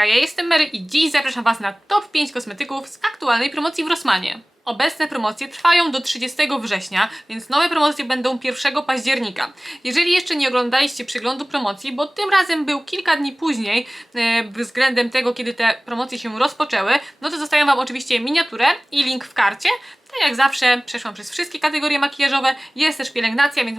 Hejka, ja jestem Mary i dziś zapraszam Was na top 5 kosmetyków z aktualnej promocji w Rossmanie. Obecne promocje trwają do 30 września, więc nowe promocje będą 1 października. Jeżeli jeszcze nie oglądaliście przeglądu promocji, bo tym razem był kilka dni później e, względem tego, kiedy te promocje się rozpoczęły, no to zostawiam Wam oczywiście miniaturę i link w karcie. Tak jak zawsze przeszłam przez wszystkie kategorie makijażowe, jest też pielęgnacja, więc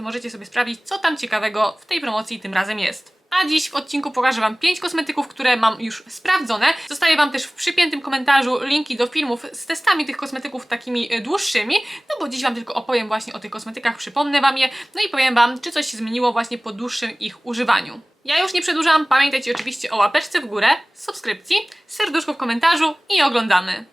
możecie sobie sprawdzić, co tam ciekawego w tej promocji tym razem jest. A dziś w odcinku pokażę Wam 5 kosmetyków, które mam już sprawdzone. Zostawię Wam też w przypiętym komentarzu linki do filmów z testami tych kosmetyków takimi e, dłuższymi, no bo dziś Wam tylko opowiem właśnie o tych kosmetykach, przypomnę Wam je, no i powiem Wam, czy coś się zmieniło właśnie po dłuższym ich używaniu. Ja już nie przedłużam, pamiętajcie oczywiście o łapeczce w górę, subskrypcji, serduszku w komentarzu i oglądamy.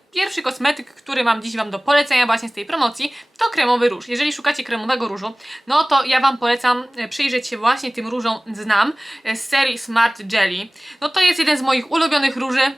Pierwszy kosmetyk, który mam dziś Wam do polecenia właśnie z tej promocji, to kremowy róż. Jeżeli szukacie kremowego różu, no to ja Wam polecam e, przyjrzeć się właśnie tym różom Znam e, z serii Smart Jelly. No to jest jeden z moich ulubionych róży.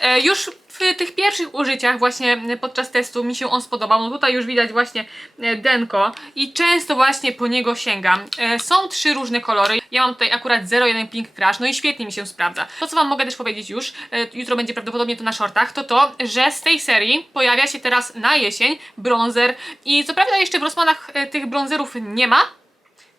E, Już w tych pierwszych użyciach właśnie podczas testu mi się on spodobał. No tutaj już widać właśnie e, denko i często właśnie po niego sięgam. E, Są trzy różne kolory. Ja mam tutaj akurat 01 Pink Crush, no i świetnie mi się sprawdza. To co Wam mogę też powiedzieć już, e, jutro będzie prawdopodobnie to na shortach, to to, że z tej serii pojawia się teraz na jesień bronzer i co prawda jeszcze w Rossmanach e, tych bronzerów nie ma,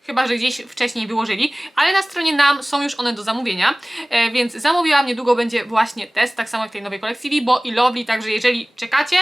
Chyba, że gdzieś wcześniej wyłożyli, ale na stronie nam są już one do zamówienia, e, więc zamówiłam, niedługo będzie właśnie test, tak samo jak tej nowej kolekcji Libo i Lovely, także jeżeli czekacie,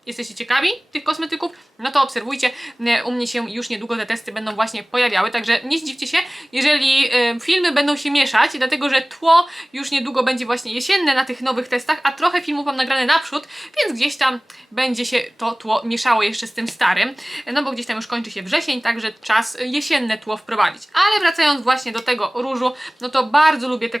jesteście ciekawi tych kosmetyków, no to obserwujcie, e, u mnie się już niedługo te testy będą właśnie pojawiały, także nie zdziwcie się, jeżeli e, filmy będą się mieszać, dlatego że tło już niedługo będzie właśnie jesienne na tych nowych testach, a trochę filmów mam nagrane naprzód, więc gdzieś tam będzie się to tło mieszało jeszcze z tym starym, e, no bo gdzieś tam już kończy się wrzesień, także czas jesienne tło wprowadzić. Ale wracając właśnie do tego różu, no to bardzo lubię tę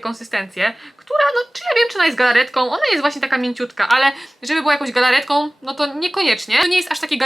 konsystencję, która, no czy ja wiem, czy ona jest galaretką, ona jest właśnie taka mięciutka, ale żeby była jakąś galaretką, no to niekoniecznie. To nie jest aż takie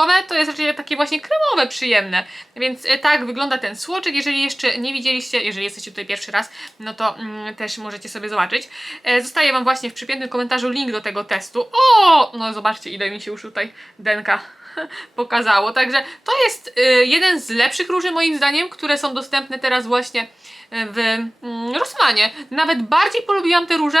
to jest raczej takie właśnie kremowe, przyjemne. Więc e, tak wygląda ten słoczyk. Jeżeli jeszcze nie widzieliście, jeżeli jesteście tutaj pierwszy raz, no to mm, też możecie sobie zobaczyć. E, zostaję Wam właśnie w przypiętym komentarzu link do tego testu. O! No zobaczcie, ile mi się już tutaj denka pokazało. Także to jest y, jeden z lepszych róży moim zdaniem, które są dostępne teraz właśnie w mm, Rossmanie. Nawet bardziej polubiłam te róże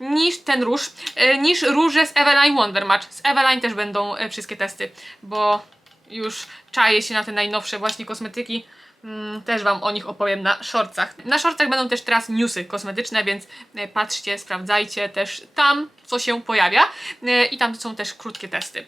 niż ten róż, y, niż róże z Eveline Wonder Match. Z Eveline też będą y, wszystkie testy, bo już czaję się na te najnowsze właśnie kosmetyki. Mm, Też Wam o nich opowiem na shortcach. Na shortcach będą też teraz newsy kosmetyczne, więc e, patrzcie, sprawdzajcie też tam, co się pojawia. E, I tam są też krótkie testy.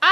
A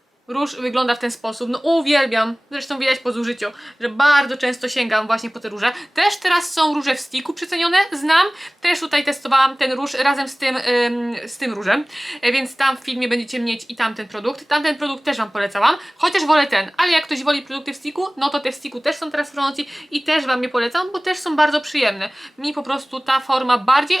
róż wygląda w ten sposób. No uwielbiam, zresztą widać po zużyciu, że bardzo często sięgam właśnie po te róże. Też teraz są róże w sticku przecenione, znam. Też tutaj testowałam ten róż razem z tym, ym, z tym różem, e, więc tam w filmie będziecie mieć i tamten produkt. Tamten produkt też Wam polecałam, chociaż wolę ten, ale jak ktoś woli produkty w sticku, no to te w sticku też są teraz w promocji i też Wam je polecam, bo też są bardzo przyjemne. Mi po prostu ta forma bardziej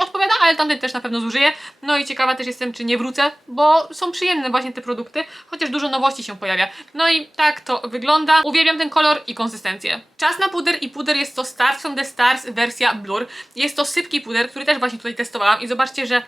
odpowiada, ale tamten też na pewno zużyję. No i ciekawa też jestem, czy nie wrócę, bo są przyjemne właśnie te produkty, chociaż dużo nowości się pojawia. No i tak to wygląda. Uwielbiam ten kolor i konsystencję. Czas na puder i puder jest to Stars from the Stars wersja Blur. Jest to sypki puder, który też właśnie tutaj testowałam i zobaczcie, że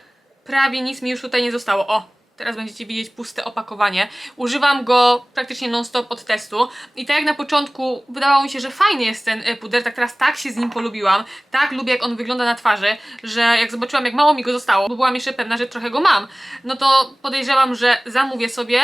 prawie nic mi już tutaj nie zostało. O, Teraz będziecie widzieć puste opakowanie. Używam go praktycznie non-stop od testu. I tak jak na początku wydawało mi się, że fajny jest ten e, puder, tak teraz tak się z nim polubiłam. Tak lubię, jak on wygląda na twarzy, że jak zobaczyłam, jak mało mi go zostało, bo byłam jeszcze pewna, że trochę go mam, no to podejrzewam, że zamówię sobie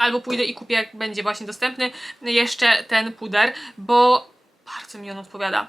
albo pójdę i kupię, jak będzie właśnie dostępny, jeszcze ten puder, bo bardzo mi on odpowiada.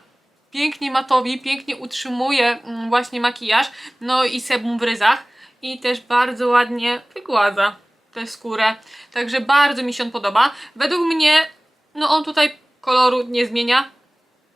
Pięknie matowi, pięknie utrzymuje mm, właśnie makijaż, no i sebum w ryzach i też bardzo ładnie wygładza tę skórę. Także bardzo mi się on podoba. Według mnie, no on tutaj koloru nie zmienia.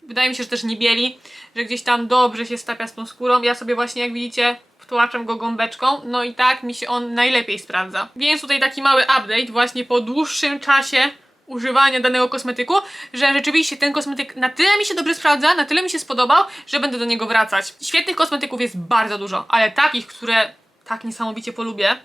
Wydaje mi się, że też nie bieli, że gdzieś tam dobrze się stapia z tą skórą. Ja sobie właśnie, jak widzicie, wtłaczam go gąbeczką, no i tak mi się on najlepiej sprawdza. Więc tutaj taki mały update właśnie po dłuższym czasie używania danego kosmetyku, że rzeczywiście ten kosmetyk na tyle mi się dobrze sprawdza, na tyle mi się spodobał, że będę do niego wracać. Świetnych kosmetyków jest bardzo dużo, ale takich, które tak niesamowicie polubię,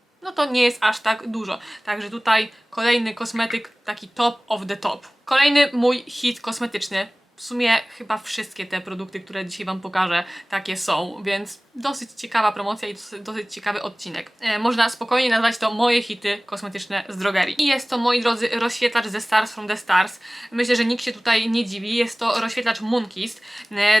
no to nie jest aż tak dużo. Także tutaj kolejny kosmetyk, taki top of the top. Kolejny mój hit kosmetyczny. W sumie chyba wszystkie te produkty, które dzisiaj Wam pokażę, takie są, więc dosyć ciekawa promocja i dosyć, ciekawy odcinek. E, można spokojnie nazwać to moje hity kosmetyczne z drogerii. I jest to, moi drodzy, rozświetlacz ze Stars from the Stars. Myślę, że nikt się tutaj nie dziwi. Jest to rozświetlacz Moonkist. E,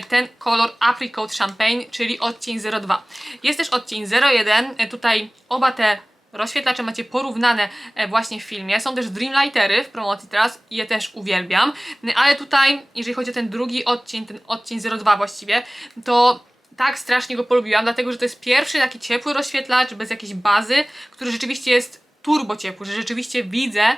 ten kolor Apricot Champagne, czyli odcień 02. Jest też odcień 01. E, tutaj oba te Rozświetlacze macie porównane e, właśnie w filmie. Są też Dreamlightery w promocji teraz, je też uwielbiam. Ale tutaj, jeżeli chodzi o ten drugi odcień, ten odcień 02 właściwie, to tak strasznie go polubiłam, dlatego że to jest pierwszy taki ciepły rozświetlacz bez jakiejś bazy, który rzeczywiście jest turbo ciepły, że rzeczywiście widzę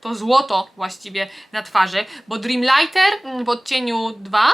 to złoto właściwie na twarzy, bo Dreamlighter mm, w odcieniu 2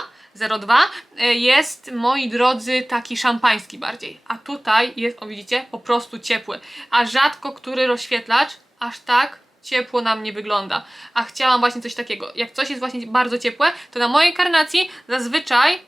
02 e, jest, moi drodzy, taki szampański bardziej. A tutaj jest, o widzicie, po prostu ciepły. A rzadko który rozświetlacz aż tak ciepło na mnie wygląda. A chciałam właśnie coś takiego. Jak coś jest właśnie bardzo ciepłe, to na mojej karnacji zazwyczaj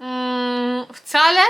mm, wcale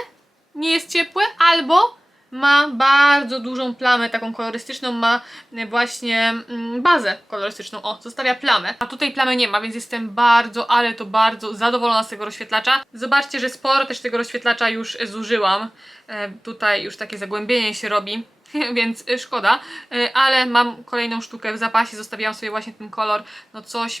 nie jest ciepłe, albo ma bardzo dużą plamę, taką kolorystyczną, ma właśnie mm, bazę kolorystyczną. O, zostawia plamę. A tutaj plamy nie ma, więc jestem bardzo, ale to bardzo zadowolona z tego rozświetlacza. Zobaczcie, że sporo też tego rozświetlacza już zużyłam. E, tutaj już takie zagłębienie się robi. Więc e, szkoda, E, ale mam kolejną sztukę w zapasie, zostawiłam sobie właśnie ten kolor, no coś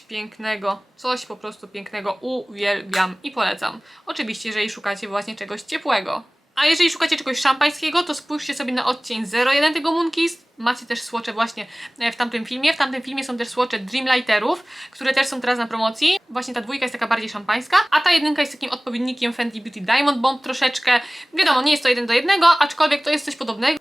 pięknego, coś po prostu pięknego, uwielbiam i polecam. Oczywiście, jeżeli szukacie właśnie czegoś ciepłego. A jeżeli szukacie czegoś szampańskiego, to spójrzcie sobie na odcień 01 tego Moonkist. Macie też słocze właśnie e, w tamtym filmie. W tamtym filmie są też słocze Dreamlighterów, które też są teraz na promocji. Właśnie ta dwójka jest taka bardziej szampańska, a ta jedynka jest takim odpowiednikiem Fenty Beauty Diamond Bomb troszeczkę. Wiadomo, nie jest to jeden do jednego, aczkolwiek to jest coś podobnego,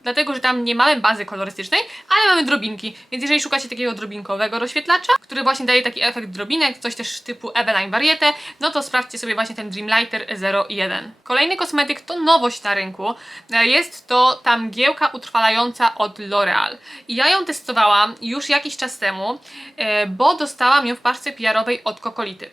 dlatego że tam nie mamy bazy kolorystycznej, ale mamy drobinki. Więc jeżeli szukacie takiego drobinkowego rozświetlacza, który właśnie daje taki efekt drobinek, coś też typu Eveline Variety, no to sprawdźcie sobie właśnie ten Dreamlighter 01. Kolejny kosmetyk to nowość na rynku. E, Jest to ta mgiełka utrwalająca od L'Oreal. I ja ją testowałam już jakiś czas temu, e, bo dostałam ją w parce PR-owej od Kokolity.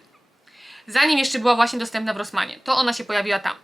Zanim jeszcze była właśnie dostępna w Rossmanie, to ona się pojawiła tam.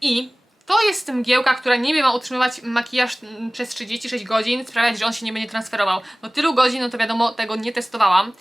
I to jest mgiełka, która niby ma utrzymywać makijaż mm, przez 36 godzin, sprawiać, że on się nie będzie transferował. No tylu godzin, no to wiadomo, tego nie testowałam,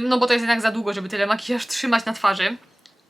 no bo to jest jednak za długo, żeby tyle makijaż trzymać na twarzy.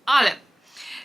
Ale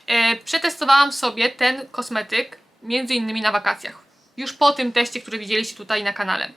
e, przetestowałam sobie ten kosmetyk między innymi na wakacjach. Już po tym teście, który widzieliście tutaj na kanale.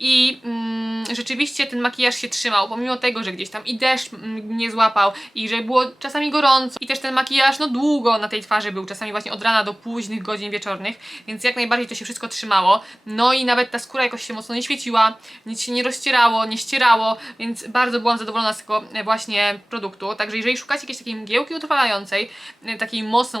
I mm, rzeczywiście ten makijaż się trzymał, pomimo tego, że gdzieś tam i deszcz mm, mnie złapał, i że było czasami gorąco. I też ten makijaż, no długo na tej twarzy był, czasami właśnie od rana do późnych godzin wieczornych, więc jak najbardziej to się wszystko trzymało. No i nawet ta skóra jakoś się mocno nie świeciła, nic się nie rozcierało, nie ścierało, więc bardzo byłam zadowolona z tego e, właśnie produktu. Także jeżeli szukacie jakiejś takiej mgiełki utrwalającej, e, takiej mocno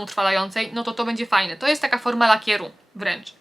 utrwalającej, no to to będzie fajne. To jest taka forma lakieru wręcz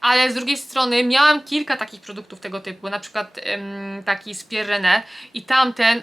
ale z drugiej strony miałam kilka takich produktów tego typu, na przykład em, taki z Pierre René i tamten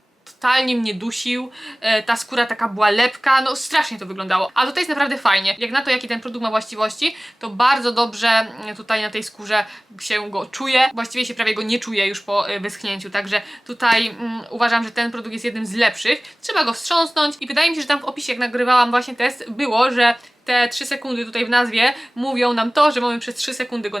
totalnie mnie dusił, e, ta skóra taka była lepka, no strasznie to wyglądało. A tutaj jest naprawdę fajnie. Jak na to, jaki ten produkt ma właściwości, to bardzo dobrze mm, tutaj na tej skórze się go czuje. Właściwie się prawie go nie czuje już po e, wyschnięciu, także tutaj mm, uważam, że ten produkt jest jednym z lepszych. Trzeba go wstrząsnąć i wydaje mi się, że tam w opisie, jak nagrywałam właśnie test, było, że te 3 sekundy tutaj w nazwie mówią nam to, że mamy przez 3 sekundy go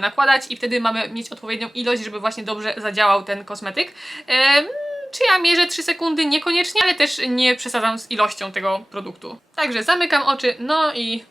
nakładać i wtedy mamy mieć odpowiednią ilość, żeby właśnie dobrze zadziałał ten kosmetyk. Em, czy ja mierzę 3 sekundy? Niekoniecznie, ale też nie przesadzam z ilością tego produktu. Także zamykam oczy, no i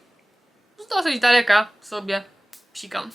z dosyć daleka sobie psikam.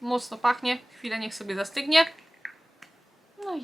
Mocno pachnie, chwilę niech sobie zastygnie. No i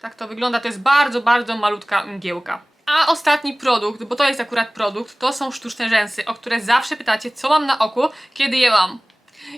tak to wygląda. To jest bardzo, bardzo malutka mgiełka. A ostatni produkt, bo to jest akurat produkt, to są sztuczne rzęsy, o które zawsze pytacie, co mam na oku, kiedy je mam.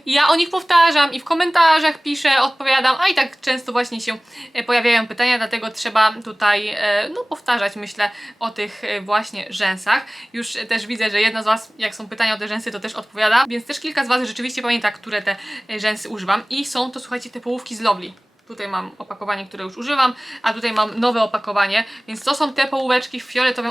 I ja o nich powtarzam i w komentarzach piszę, odpowiadam, a i tak często właśnie się e, pojawiają pytania, dlatego trzeba tutaj e, no, powtarzać, myślę, o tych e, właśnie rzęsach. Już też widzę, że jedna z Was, jak są pytania o te rzęsy, to też odpowiada, więc też kilka z Was rzeczywiście pamięta, które te rzęsy używam. I są to, słuchajcie, te połówki z Lovely. Tutaj mam opakowanie, które już używam, a tutaj mam nowe opakowanie, więc to są te połóweczki w fioletowym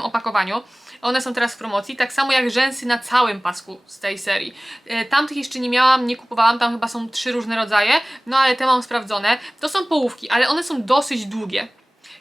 opakowaniu. One są teraz w promocji, tak samo jak rzęsy na całym pasku z tej serii. E, Tamtych jeszcze nie miałam, nie kupowałam, tam chyba są trzy różne rodzaje, no ale te mam sprawdzone. To są połówki, ale one są dosyć długie.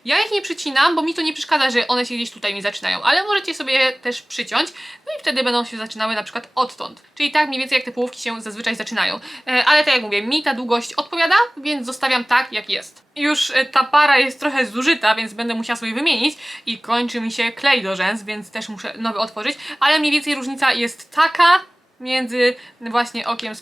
Ja ich nie przycinam, bo mi to nie przeszkadza, że one się gdzieś tutaj mi zaczynają, ale możecie sobie też przyciąć, no i wtedy będą się zaczynały na przykład odtąd. Czyli tak mniej więcej jak te połówki się zazwyczaj zaczynają. E, ale tak jak mówię, mi ta długość odpowiada, więc zostawiam tak jak jest. Już e, ta para jest trochę zużyta, więc będę musiała sobie wymienić i kończy mi się klej do rzęs, więc też muszę nowy otworzyć, ale mniej więcej różnica jest taka, między właśnie okiem z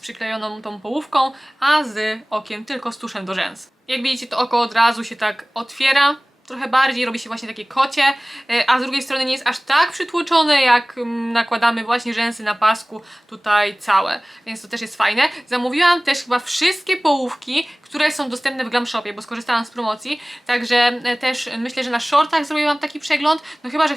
przyklejoną tą połówką, a z okiem tylko z tuszem do rzęs. Jak widzicie, to oko od razu się tak otwiera, trochę bardziej, robi się właśnie takie kocie, e, a z drugiej strony nie jest aż tak przytłoczone, jak mm, nakładamy właśnie rzęsy na pasku tutaj całe, więc to też jest fajne. Zamówiłam też chyba wszystkie połówki, które są dostępne w Glam Shopie, bo skorzystałam z promocji, także e, też myślę, że na shortach zrobię Wam taki przegląd, no chyba, że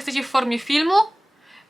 chcecie w formie filmu,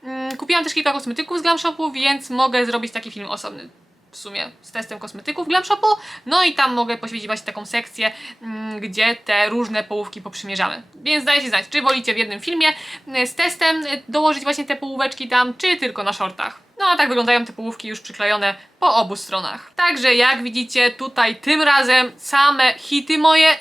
Mm, Kupiłam też kilka kosmetyków z Glam Shopu, więc mogę zrobić taki film osobny w sumie z testem kosmetyków Glam Shopu. No i tam mogę poświęcić właśnie taką sekcję, mm, gdzie te różne połówki poprzymierzamy. Więc dajcie znać, czy wolicie w jednym filmie y, z testem y, dołożyć właśnie te połóweczki tam, czy tylko na shortach. No a tak wyglądają te połówki już przyklejone po obu stronach. Także jak widzicie tutaj tym razem same hity moje,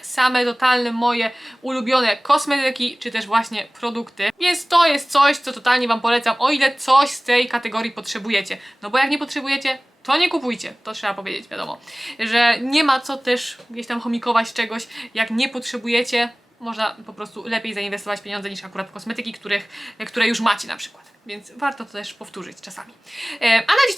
same totalne moje ulubione kosmetyki, czy też właśnie produkty. Więc to jest coś, co totalnie Wam polecam, o ile coś z tej kategorii potrzebujecie. No bo jak nie potrzebujecie, to nie kupujcie, to trzeba powiedzieć, wiadomo. Że nie ma co też gdzieś tam chomikować czegoś, jak nie potrzebujecie, można po prostu lepiej zainwestować pieniądze niż akurat w kosmetyki, których, które już macie na przykład. Więc warto to też powtórzyć czasami. E, a na dziś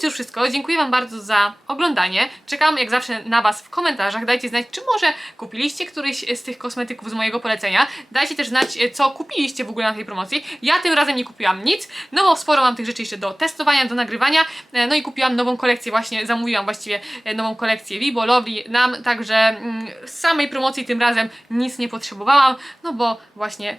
to już wszystko. Dziękuję Wam bardzo za oglądanie. Czekam jak zawsze na Was w komentarzach. Dajcie znać, czy może kupiliście któryś z tych kosmetyków z mojego polecenia. Dajcie też znać, e, co kupiliście w ogóle na tej promocji. Ja tym razem nie kupiłam nic, no bo sporo mam tych rzeczy jeszcze do testowania, do nagrywania. E, no i kupiłam nową kolekcję, właśnie zamówiłam właściwie nową kolekcję Vibo, Lovely nam, także mm, z samej promocji tym razem nic nie potrzebowałam, no bo właśnie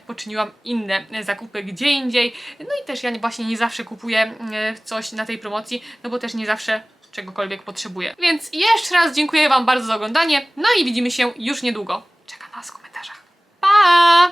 poczyniłam inne zakupy gdzie indziej. No i też ja nie- właśnie nie zawsze kupuję e, coś na tej promocji, no bo też nie zawsze czegokolwiek potrzebuję. Więc jeszcze raz dziękuję Wam bardzo za oglądanie, no i widzimy się już niedługo. Czekam na Was w komentarzach. Pa!